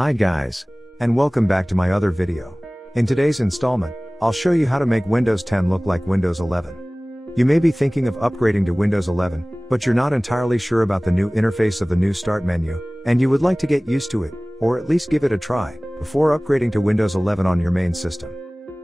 Hi guys, and welcome back to my other video. In today's installment, I'll show you how to make Windows 10 look like Windows 11. You may be thinking of upgrading to Windows 11, but you're not entirely sure about the new interface of the new Start menu, and you would like to get used to it, or at least give it a try, before upgrading to Windows 11 on your main system.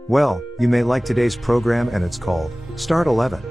Well, you may like today's program and it's called Start 11.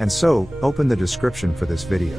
And so, open the description for this video.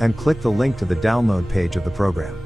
And click the link to the download page of the program.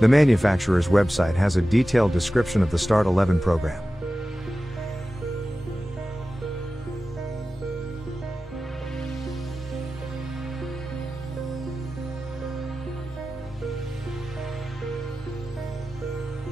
The manufacturer's website has a detailed description of the Start 11 program.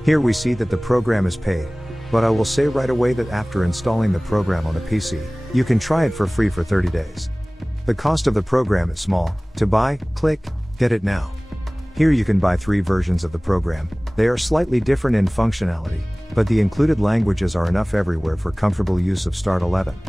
Here we see that the program is paid, but I will say right away that after installing the program on a PC, you can try it for free for 30 days. The cost of the program is small. To buy, click, get it now. Here you can buy three versions of the program. They are slightly different in functionality, but the included languages are enough everywhere for comfortable use of Start 11.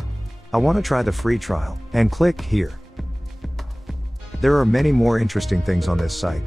I want to try the free trial, and click here. There are many more interesting things on this site.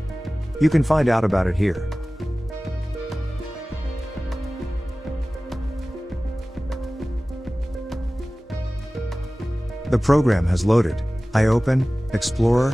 You can find out about it here. The program has loaded. I open, Explorer,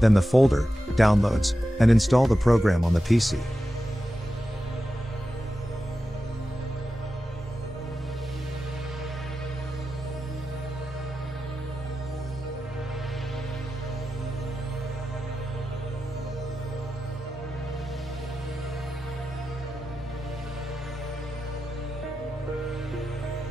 then the folder, Downloads, and install the program on the PC.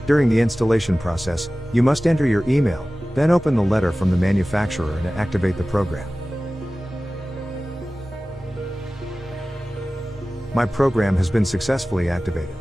During the installation process, you must enter your email, then open the letter from the manufacturer and activate the program. My program has been successfully activated.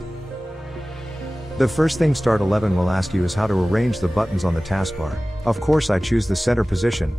The first thing Start 11 will ask you is how to arrange the buttons on the taskbar. Of course I choose the center position.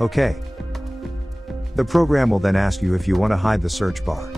OK. The program will then ask you if you want to hide the search bar.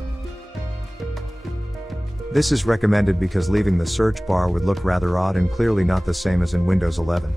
This is recommended because leaving the search bar would look rather odd and clearly not the same as in Windows 11.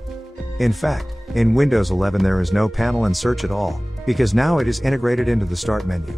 In fact, in Windows 11 there is no panel and search at all, because now it is integrated into the Start menu.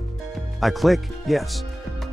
I click, Yes.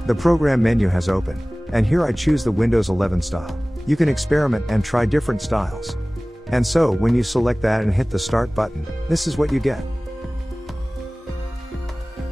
The program menu has opened, and here I choose the Windows 11 style. You can experiment and try different styles. And so, when you select that and hit the Start button, this is what you get.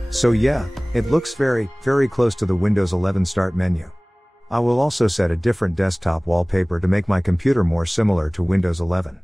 So yeah, it looks very, very close to the Windows 11 Start menu. I will also set a different desktop wallpaper to make my computer more similar to Windows 11.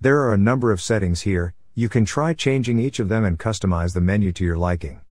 There are a number of settings here, you can try changing each of them and customize the menu to your liking.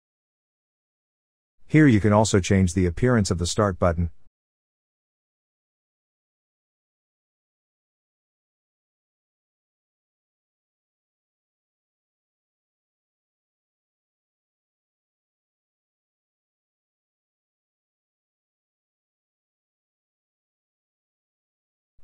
Here you can also change the appearance of the Start button,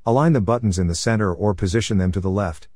Align the buttons in the center or position them to the left.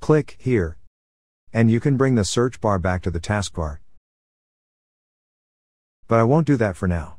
Click here. And you can bring the search bar back to the taskbar. But I won't do that for now.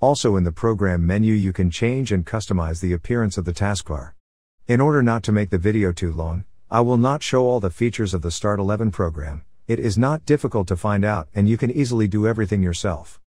Also in the program menu you can change and customize the appearance of the taskbar. In order not to make the video too long, I will not show all the features of the Start 11 program, it is not difficult to find out and you can easily do everything yourself.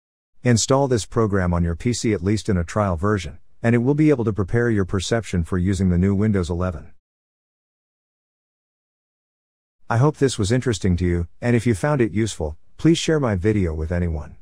Install this program on your PC at least in a trial version, and it will be able to prepare your perception for using the new Windows 11. I hope this was interesting to you, and if you found it useful, please share my video with anyone.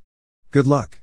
Good luck!